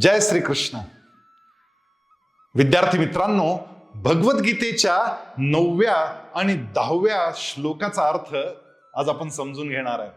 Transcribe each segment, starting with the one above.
जय श्रीकृष्ण. विद्यार्थी मित्रांनो भगवद्गीतेच्या नवव्या आणि दहाव्या श्लोकाचा अर्थ आज आपण समजून घेणार आहे.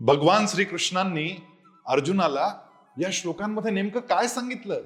भगवान श्रीकृष्णांनी अर्जुनाला या श्लोकांमध्ये नेमकं काय सांगितलं?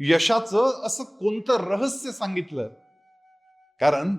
यशाचं असं कोणतं रहस्य सांगितलं? कारण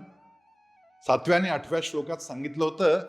सातव्या आणि आठव्या श्लोकात सांगितलं होतं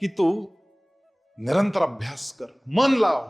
की तू निरंतर अभ्यास कर मन लाव.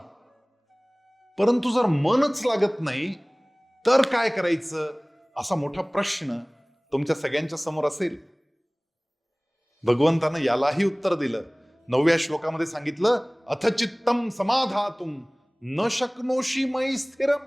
परंतु जर मनच लागत नाही तर काय करायचं? असा मोठा प्रश्न तुमच्या सगळ्यांच्या समोर असेल. भगवंतानं यालाही उत्तर दिलं. नवव्या श्लोकामध्ये सांगितलं अथ चित्तम समाधातुम न शक्नोशी मयी स्थिरम।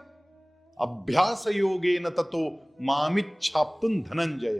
अभ्यास योगेन ततो मामिच्छापून धनंजय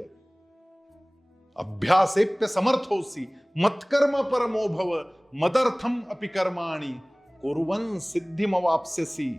अभ्यासेप्य समर्थोसी मत्कर्म परमो भव मदर्थम अपि कर्माणि। कुर्वन सिद्धिमवाप्स्यसी.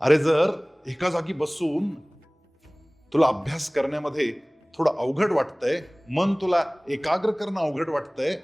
अरे जर एका जागी बसून तुला अभ्यास करण्यामध्ये थोडं अवघड वाटतंय मन तुला एकाग्र करणं अवघड वाटतंय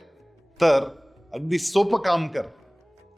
तर अगदी सोपं काम कर.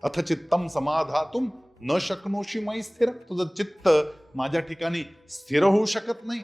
अथ चित्तम समाधातुम न शकनोशी मै स्थिर. तुझं चित्त माझ्या ठिकाणी स्थिर होऊ शकत नाही.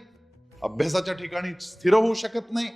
अभ्यासाच्या ठिकाणी स्थिर होऊ शकत नाही.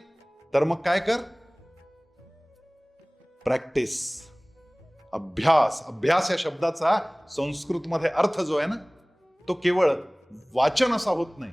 तर मग काय कर? प्रॅक्टिस अभ्यास अभ्यास या शब्दाचा संस्कृतमध्ये अर्थ जो आहे ना तो केवळ वाचन असा होत नाही.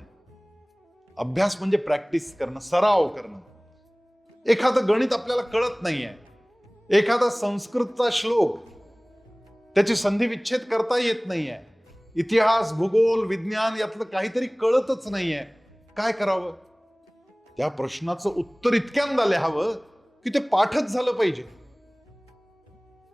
अभ्यास म्हणजे प्रॅक्टिस करणं सराव करणं. एखादं गणित आपल्याला कळत नाहीये. एखादा संस्कृतचा श्लोक त्याची संधी विच्छेद करता येत नाहीये. इतिहास भूगोल विज्ञान यातलं काहीतरी कळतच नाहीये. काय करावं? त्या प्रश्नाचं उत्तर इतक्यांदा लिहावं की ते पाठच झालं पाहिजे.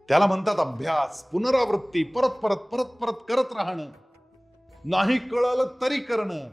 त्याला म्हणतात अभ्यास पुनरावृत्ती परत परत परत परत करत राहणं. नाही कळालं तरी करणं.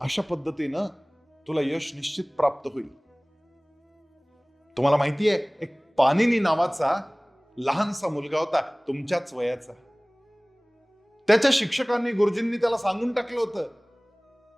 अशा पद्धतीनं तुला यश निश्चित प्राप्त होईल. तुम्हाला माहिती आहे एक पानिनी नावाचा लहानसा मुलगा होता तुमच्याच वयाचा. त्याच्या शिक्षकांनी गुरुजींनी त्याला सांगून टाकलं होतं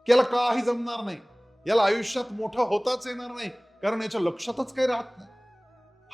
की याला काही जमणार नाही. याला आयुष्यात मोठा होताच येणार नाही कारण याच्या लक्षातच काही राहत नाही.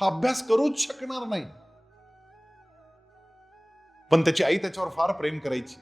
हा अभ्यास करूच शकणार नाही. पण त्याची आई त्याच्यावर फार प्रेम करायची.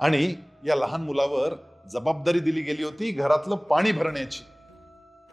आणि या लहान मुलावर जबाबदारी दिली गेली होती घरातलं पाणी भरण्याची.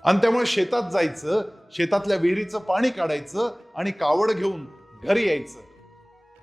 आणि त्यामुळे शेतात जायचं शेतातल्या विहिरीचं पाणी काढायचं आणि कावड घेऊन घरी यायचं.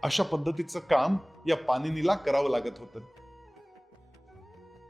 अशा पद्धतीचं काम या पाणिनीला करावं लागत होतं.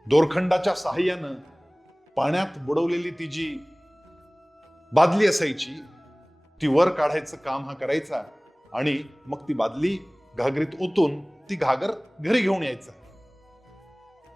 दोरखंडाच्या सहाय्यानं पाण्यात बुडवलेली ती जी बादली असायची ती वर काढायचं काम हा करायचा आणि मग ती बादली घागरीत ओतून ती घागर घरी घेऊन यायचा.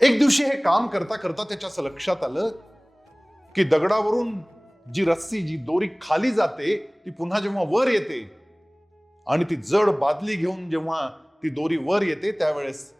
एक दिवशी हे काम करता करता त्याच्या असं लक्षात आलं की दगडावरून जी रस्सी जी दोरी खाली जाते ती पुन्हा जेव्हा वर येते आणि ती जड बादली घेऊन जेव्हा ती दोरी वर येते त्यावेळेस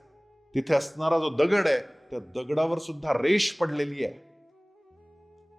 तिथे असणारा जो दगड आहे त्या दगडावर सुद्धा रेष पडलेली आहे.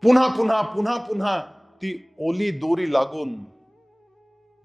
पुन्हा पुन्हा पुन्हा पुन्हा ती ओली दोरी लागून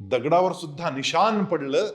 दगडावर सुद्धा निशान पडलं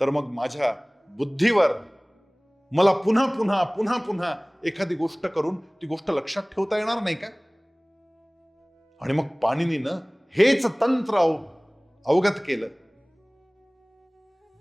तर मग माझ्या बुद्धीवर मला पुन्हा पुन्हा पुन्हा पुन्हा एखादी गोष्ट करून ती गोष्ट लक्षात ठेवता येणार नाही का? आणि मग पाणिनीनं हेच तंत्र अव अवगत केलं.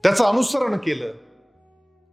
त्याचं अनुसरण केलं.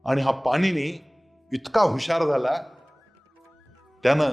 आणि हा पाणिनी इतका हुशार झाला त्यानं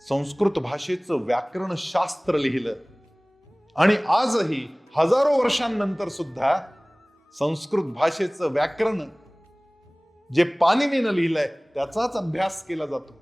संस्कृत भाषेचं व्याकरण शास्त्र लिहिलं. आणि आजही हजारो वर्षांनंतर सुद्धा संस्कृत भाषेचं व्याकरण जे पाणिनीनं लिहिलंय त्याचाच अभ्यास केला जातो.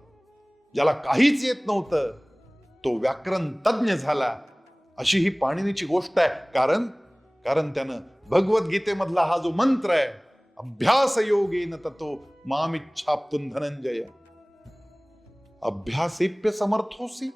ज्याला काहीच येत नव्हतं तो व्याकरण तज्ञ झाला. अशी ही पाणिनीची गोष्ट आहे. कारण कारण त्यानं भगवद्गीतेमधला हा जो मंत्र आहे अभ्यास योगेन ततो मामिच्छाप्तुन धनंजय. अभ्यासेप्य समर्थोसी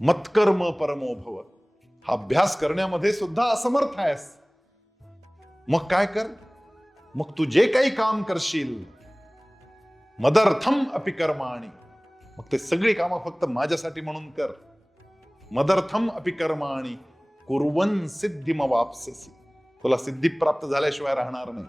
मत्कर्म परमो भव। हा अभ्यास करण्यामध्ये सुद्धा असमर्थ आहेस। मग काय कर? मग तू जे काही काम करशील मदर्थम अपिकर्माणी मग ते सगळी कामं फक्त माझ्यासाठी म्हणून कर। मदर्थम अपि कुर्वन कुर्वन सिद्धिमवाप्स्यसी। तुला सिद्धी प्राप्त झाल्याशिवाय राहणार नाही।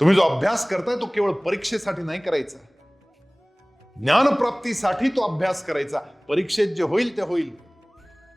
तुम्ही जो अभ्यास करताय तो केवळ परीक्षेसाठी नाही करायचा। ज्ञानप्राप्तीसाठी तो अभ्यास करायचा. परीक्षेत जे होईल ते होईल.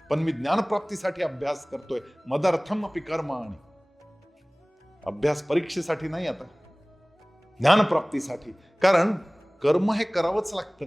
पण मी ज्ञानप्राप्तीसाठी अभ्यास करतोय. मदर्थम अपि कर्माणी. अभ्यास परीक्षेसाठी नाही आता. ज्ञानप्राप्तीसाठी. कारण कर्म हे करावंच लागतं.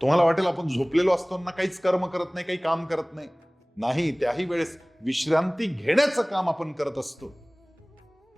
तुम्हाला वाटेल आपण झोपलेलो असतो ना काहीच कर्म करत नाही काही काम करत नाही. नाही त्याही वेळेस विश्रांती घेण्याचं काम आपण करत असतो.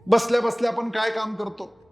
बसल्या बसल्या आपण काय काम करतो?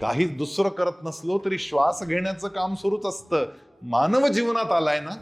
काही दुसरं करत नसलो तरी श्वास घेण्याचं काम सुरूच असतं. मानव जीवनात आलाय ना?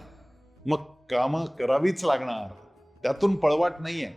मग काम करावीच लागणार. त्यातून पळवाट नाहीये.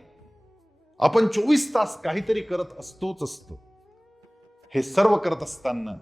आपण चोवीस तास काहीतरी करत असतोच असतो. हे सर्व करत असताना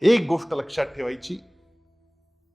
एक गोष्ट लक्षात ठेवायची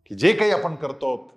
की जे काही आपण करतो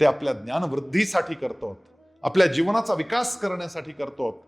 ते आपल्या ज्ञानवृद्धीसाठी करतो आपल्या जीवनाचा विकास करण्यासाठी करतो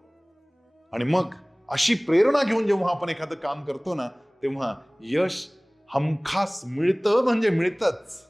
आणि मग अशी प्रेरणा घेऊन जेव्हा आपण एखादं काम करतो ना तेव्हा यश हमखास मिळतं म्हणजे मिळतच.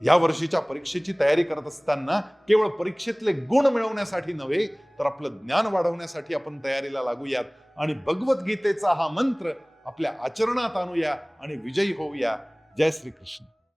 या वर्षीच्या परीक्षेची तयारी करत असताना केवळ परीक्षेतले गुण मिळवण्यासाठी नव्हे तर आपलं ज्ञान वाढवण्यासाठी आपण तयारीला लागूयात आणि भगवद्गीतेचा हा मंत्र आपल्या आचरणात आणूया आणि विजयी होऊया. जय श्री कृष्ण